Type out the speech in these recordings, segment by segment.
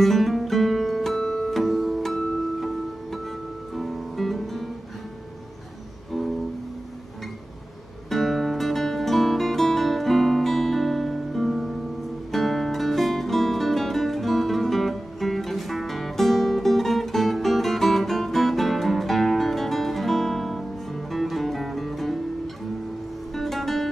Mm-hmm.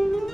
Mm-hmm.